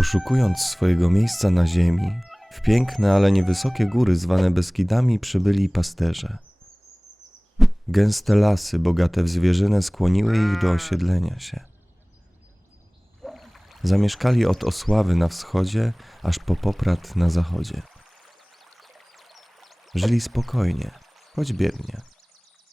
Poszukując swojego miejsca na ziemi, w piękne, ale niewysokie góry zwane Beskidami przybyli pasterze. Gęste lasy, bogate w zwierzynę, skłoniły ich do osiedlenia się. Zamieszkali od Osławy na wschodzie, aż po Poprad na zachodzie. Żyli spokojnie, choć biednie.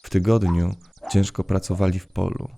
W tygodniu ciężko pracowali w polu.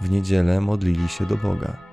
W niedzielę modlili się do Boga.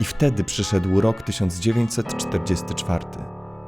I wtedy przyszedł rok 1944,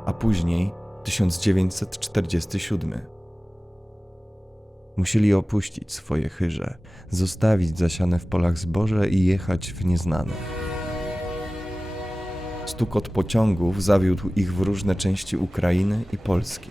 a później 1947. Musieli opuścić swoje chyże, zostawić zasiane w polach zboże i jechać w nieznane. Stukot pociągów zawiódł ich w różne części Ukrainy i Polski.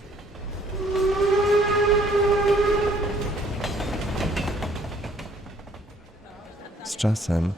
Z czasem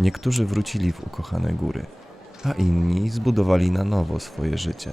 niektórzy wrócili w ukochane góry, a inni zbudowali na nowo swoje życie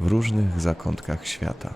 w różnych zakątkach świata.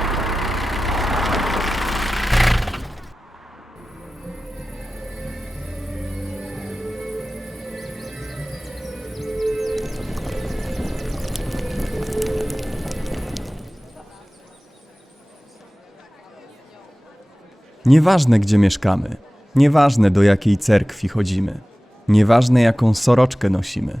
Nieważne, gdzie mieszkamy, nieważne, do jakiej cerkwi chodzimy, nieważne, jaką soroczkę nosimy,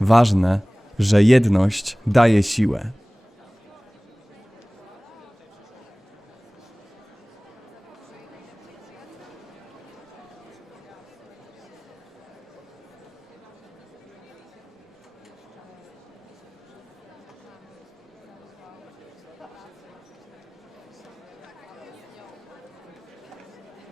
ważne, że jedność daje siłę.